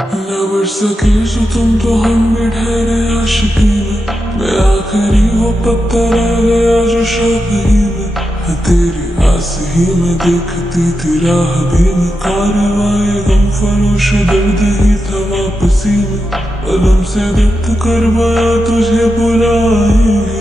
نہ بڑھ سکے جو تم تو ہم بھی ٹھہرے عاشقی میں میں آخری وہ پتہ رہ گیا جو شوق میں تیری آس ہی میں دیکھتی تھی راہ بھی میں۔ کاروائے غم، فروش درد ہی تھا واپسی میں۔ علم سے دت کروایا تجھے بلائیں گے۔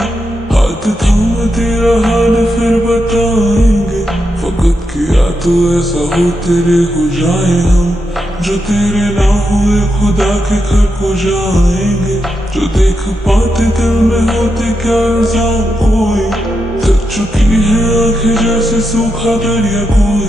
ہاتھ تھام تیرا حال پھر بتائیں گے۔ فقط کیا تو ایسا ہو تیرے ہو جائیں ہم جو تیرے نہ ہوئے خدا کے گھر کو جائیں گے۔ جو دیکھ پاتے دل میں ہوتے کیا الزام کوئی تھک چکی ہے آنکھیں جیسے سوکھا دریا کوئی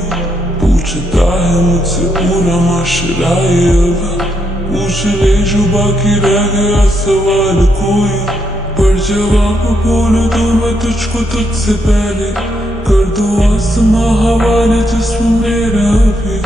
پوچھتا ہے مجھ سے پورا معاشرہ اب۔ پوچھ لے جو باقی رہ گیا سوال کوئی۔ پر جواب بولو تو میں تجھ کو تجھ سے پہلے۔ کر دو آسماں حوالے جسم میرا بھی۔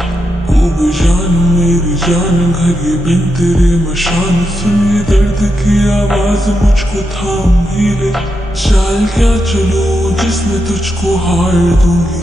یہ بن تیرے مشان سنیے درد کی آواز مجھ کو تھام ہی لے چال کیا چلو جس میں تجھ کو ہار دوں گی۔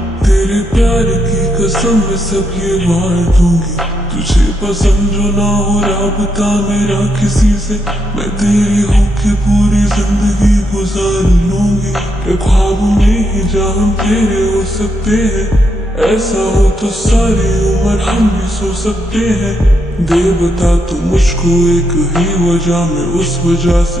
تیرے پیار کی قسم میں سب یہ مار دوں گی۔ تجھے پسند جو نہ ہو رابطہ میرا کسی سے، میں تیری ہو کے پوری زندگی گزار لوں گی۔ کہ خواب میں ہی جہاں تیرے ہو سکتے ہیں، ایسا ہو تو ساری عمر ہم بھی سو سکتے ہیں۔ دے بتا تو مجھ کو ایک ہی وجہ میں اس وجہ سے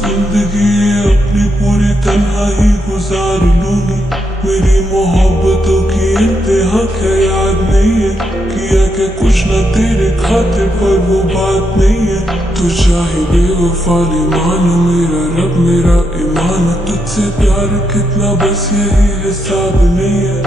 زندگی اپنی پوری تنہا ہی گزار لوں گی۔ میری محبتوں کی انتہا کیا یاد نہیں ہے؟ کیا کہ کچھ نہ تیرے خاطر پر وہ بات نہیں ہے؟ تو چاہے بے وفال ایمان میرا رب، میرا ایمان، تجھ سے پیار کتنا بس یہی حساب نہیں ہے۔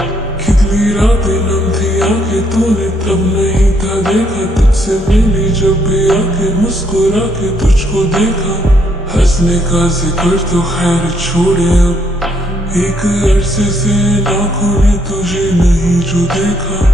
سے ملی جب بھی آنکھیں مسکرا کے تجھ کو دیکھا۔ ہنسنے کا ذکر تو خیر چھوڑے اب۔ ایک عرصے سے لاکھوں نے تجھے نہیں جو دیکھا۔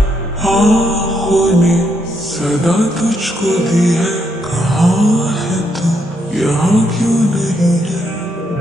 آنکھوں نے صدا تجھ کو دی ہے۔ کہاں ہے تو؟ یہاں کیوں نہیں ہے؟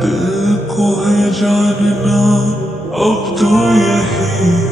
دل کو ہے جاننا۔ اب تو یہی۔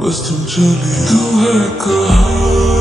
بس تم چلے۔ تو ہے کہاں؟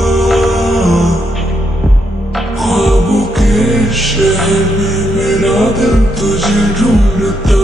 دن تجھے ڈھونڈتا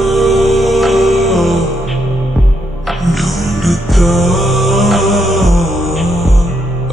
ڈھونڈتا۔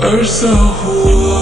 عرصہ ہوا،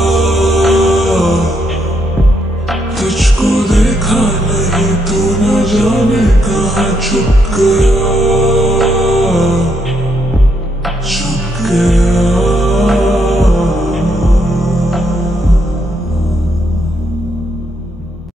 تجھ کو دیکھا نہیں، تو نہ جانے کہاں چھپ گیا۔